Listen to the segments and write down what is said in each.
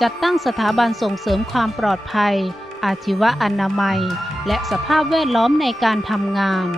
จัดตั้งสถาบันส่งเสริมความปลอดภัย อาชีวะอนามัย และสภาพแวดล้อมในการทำงาน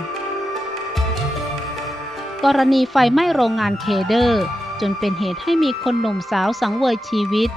กรณีไฟไหม้โรงงานเคเดอร์ จนเป็นเหตุให้มีคนหนุ่มสาวสังเวยชีวิต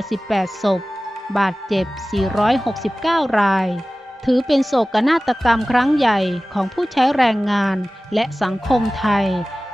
188 ศพ บาดเจ็บ 469 ราย ถือเป็นโศกนาฏกรรมครั้งใหญ่ของผู้ใช้แรงงานและสังคมไทย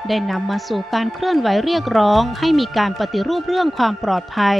ได้นำมาสู่การเคลื่อนไหวเรียกร้อง ให้มีการปฏิรูปเรื่องความปลอดภัย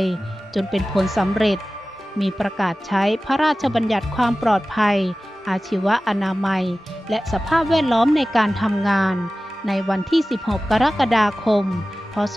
จนเป็นผลสำเร็จ มีประกาศใช้พระราชบัญญัติความปลอดภัย อาชีวะอนามัย และสภาพแวดล้อมในการทำงาน ในวันที่ 16 กรกฎาคม พศ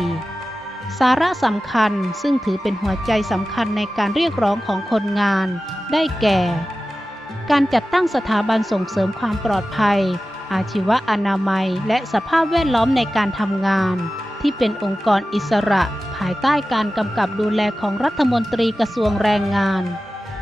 2554สาระสำคัญซึ่งถือเป็นหัวใจสำคัญในการเรียกร้องของคนงาน ได้แก่ การจัดตั้งสถาบันส่งเสริมความปลอดภัย อาชีวะอนามัย และสภาพแวดล้อมในการทำงาน ที่เป็นองค์กรอิสระ ภายใต้การกำกับดูแลของรัฐมนตรีกระทรวงแรงงาน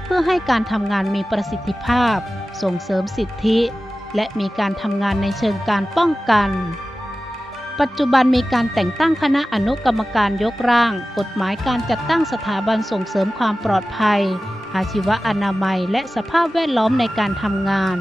เพื่อให้การทำงานมีประสิทธิภาพ ส่งเสริมสิทธิ และมีการทำงานในเชิงการป้องกัน ปัจจุบันมีการแต่งตั้งคณะอนุกรรมการยกร่าง กฎหมายการจัดตั้งสถาบันส่งเสริมความปลอดภัย อาชีวะอนามัย และสภาพแวดล้อมในการทำงาน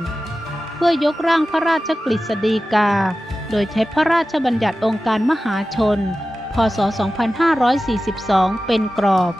เพื่อยกร่างพระราชกฤษฎีกา โดยใช้พระราชบัญญัติองค์การมหาชน พศ 2542 เป็นกรอบ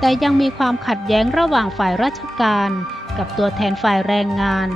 แต่ยังมีความขัดแย้งระหว่างฝ่ายราชการ กับตัวแทนฝ่ายแรงงาน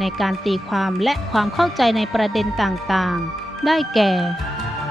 ในการตีความและความเข้าใจในประเด็นต่างๆ ได้แก่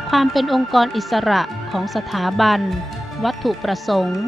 ความเป็นองค์กรอิสระของสถาบัน วัตถุประสงค์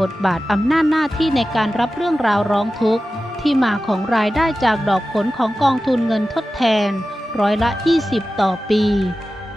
บทบาทอำนาจหน้าที่ในการรับเรื่องราวร้องทุกข์ ที่มาของรายได้จากดอกผลของกองทุนเงินทดแทน ร้อยละ 20 ต่อปี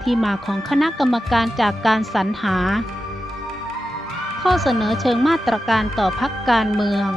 ที่มาของคณะกรรมการจากการสรรหา ข้อเสนอเชิงมาตรการต่อพักการเมือง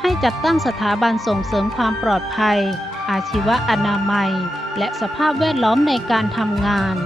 ให้จัดตั้งสถาบันส่งเสริมความปลอดภัย อาชีวะอนามัย และสภาพแวดล้อมในการทำงาน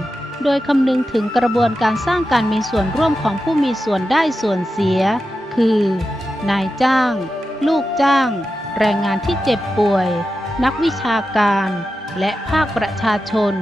โดยคำนึงถึงกระบวนการสร้างการมีส่วนร่วมของผู้มีส่วนได้ส่วนเสีย คือ นายจ้าง ลูกจ้าง แรงงานที่เจ็บป่วย นักวิชาการ และภาคประชาชน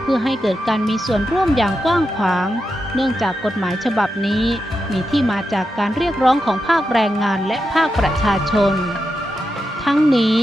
เพื่อให้เกิดการมีส่วนร่วมอย่างกว้างขวาง เนื่องจากกฎหมายฉบับนี้ มีที่มาจากการเรียกร้องของภาคแรงงานและภาคประชาชน ทั้งนี้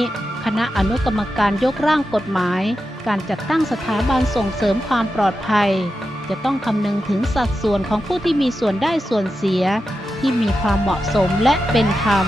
คณะอนุกรรมการยกร่างกฎหมาย การจัดตั้งสถาบันส่งเสริมความปลอดภัย จะต้องคำนึงถึงสัดส่วนของผู้ที่มีส่วนได้ส่วนเสีย ที่มีความเหมาะสมและเป็นธรรม